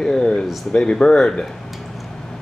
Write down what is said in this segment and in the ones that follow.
Here's the baby bird.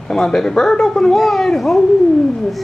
Come on, baby bird, open wide. Oh.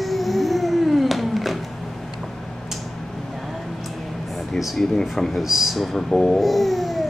And he's eating from his silver bowl,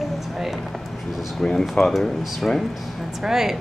That's right. which is his grandfather's, right? That's right.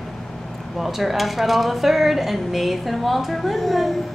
Walter F. Redall III and Nathan Walter Linman.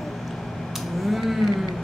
Mm.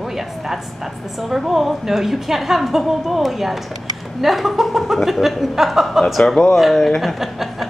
Oh yes, that's that's the silver bowl. No, you can't have the whole bowl yet. No. no. That's our boy.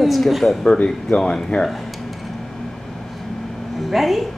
Let's get that birdie going here. You ready?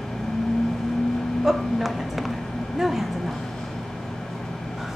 Oh, no hands in there. No hands in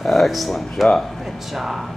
there. Excellent job. Good job.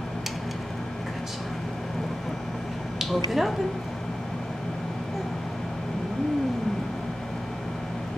Good job. Open, open.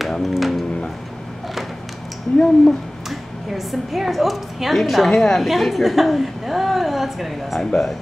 Yum. Yum. Here's some pears. Oops, hand Eat in the your mouth. hand, Hand eat your hand. No, no, that's gonna be nice. I'm bet.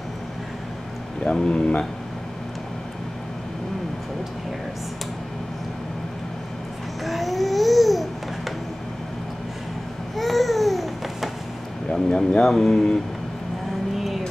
Yum. Mm, cold pears. Yum, yum, yum. Yummies.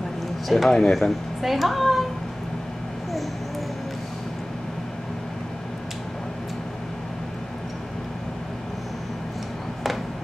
What do you Say hi, Nathan. Say hi.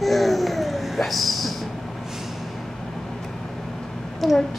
There. Yes. All right.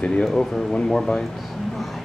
Video over. One more bite.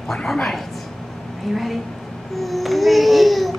One more bite. Are you ready? Are you ready to eat?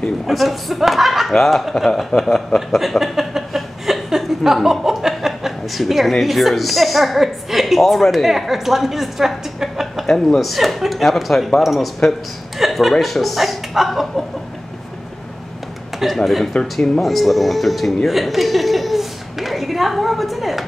He wants it. Hmm. no. I see the Here, teenage years pears. Eat some already. pears. Let me distract you. endless appetite, bottomless pit, oh voracious. Let go. He's not even 13 months, let alone 13 years. Here, you can have more of what's in it.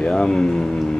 Yum.